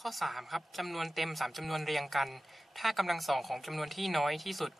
ข้อ 3 ครับจำนวนเต็ม 3จำนวนเรียงกัน ถ้ากำลังสองของจำนวนที่น้อยที่สุด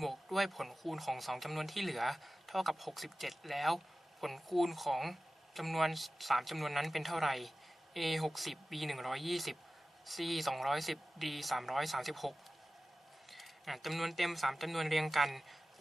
บวกด้วยผลคูณของ 2จำนวนที่เหลือ เท่ากับ 67 แล้ว ผลคูณของจำนวน 3จำนวนนั้นเป็นเท่าไหร่ a 60 b 120 c 210 d 336อะจำนวนเต็ม 3จำนวนเรียงกัน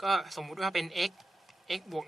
ก็สมมุติว่าเป็น x x บวก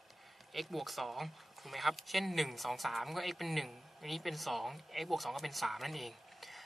1 x บวก 2 ถูกไหมครับ เช่น 1 2 3 ก็ x เป็น 1 อันนี้เป็น 2 x บวก 2 ก็เป็น 3 นั่นเอง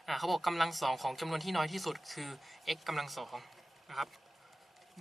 อ่าเขาบอกกำลังสองของจำนวนที่น้อยที่สุดคือ x กำลังสองนะครับ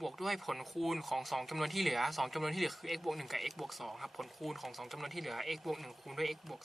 บวกด้วยผลคูณของ 2จำนวนที่เหลือ 2จำนวนที่เหลือคือ x บวก1กับ x บวก2ครับ ผลคูณของ 2จำนวนที่เหลือ x บวก1คูณด้วย x บวก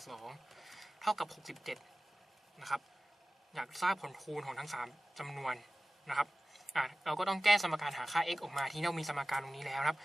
2เท่ากับ 67 นะครับ อยากทราบผลคูณของทั้ง 3จำนวนนะครับเราก็ต้องแก้สมการหาค่า x ออกมาที่เรามีสมการตรงนี้แล้วครับ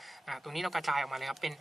ตรงนี้เรากระจายออกมาเลยครับ เป็น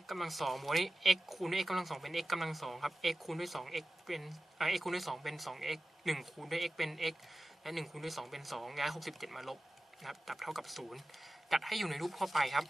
x กำลังสองบวกด้วย x คูณด้วย x กำลังสองเป็น x กำลังสองครับ x คูณด้วย2 x เป็นอ่า x คูณด้วย2เป็น2 x 1คูณด้วย x เป็น x และ1คูณด้วย2เป็น2ย้าย67มาลบนะครับตับเท่ากับ0จัดให้อยู่ในรูปทั่วไปครับ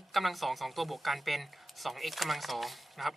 x กำลังสองสองตัวบวกกันเป็น 2x กำลังสองนะครับ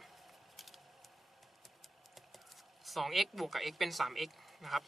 2x บวกกับ x เป็น 3x นะครับ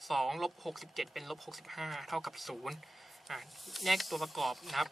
2ลบ67เป็นลบ65เท่ากับ0อ่าแยกตัวประกอบนะครับ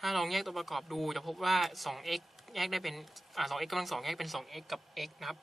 ถ้าลองแยกตัวประกอบดูจะพบว่า 2x แยกได้เป็นอ่า 2x กำลังสองแยกเป็น 2x กับ x นะครับ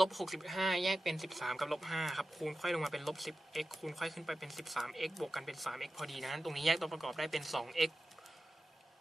ลบ65 แยกเป็น 13 กับลบ5ครับคูณค่อยลงมาเป็นลบ 10x คูณค่อยขึ้นไปเป็น 13x บวกกันเป็น 3x พอดีนั้นตรงนี้แยกตัวประกอบได้เป็น 2x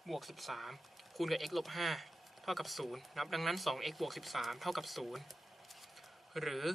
บวก 13 คูณกับ x ลบ5เท่ากับ0นะครับดังนั้น 2x บวก 13 เท่ากับ 0 หรือ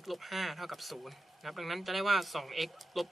x ลบ5เท่ากับ0นะครับดังนั้นจะได้ว่า 2x ลบ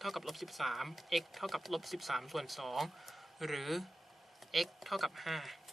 เท่ากับลบ13 x เท่ากับลบ13 ส่วน 2 หรือ x เท่ากับ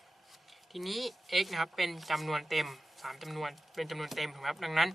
5 ทีนี้ x นะครับเป็นจำนวนเต็ม 3จำนวนเป็นจำนวนเต็มถูกไหมครับดังนั้น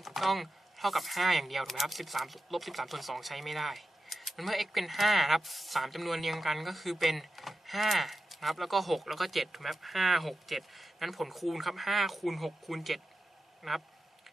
x ต้องเท่ากับ 5 อย่างเดียวถูกไหมครับ13ลบ13ส่วน2ใช้ไม่ได้เมื่อ x เป็น5ครับ3จำนวนเรียงกันก็คือเป็น5นะครับแล้วก็ 6 แล้วก็7ถูกไหมครับ5 6 7นั้นผลคูณครับ5คูณ6คูณ7นะครับ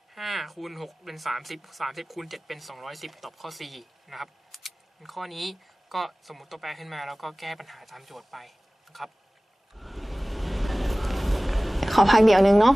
5คูณ6เป็น 30 30คูณ7เป็น 210 ตอบข้อ C นะครับข้อนี้ ก็สมมติตัวแปรขึ้นมาแล้วก็แก้ปัญหาตามโจทย์ไปนะครับ ขอพักเดี๋ยวนึงเนาะ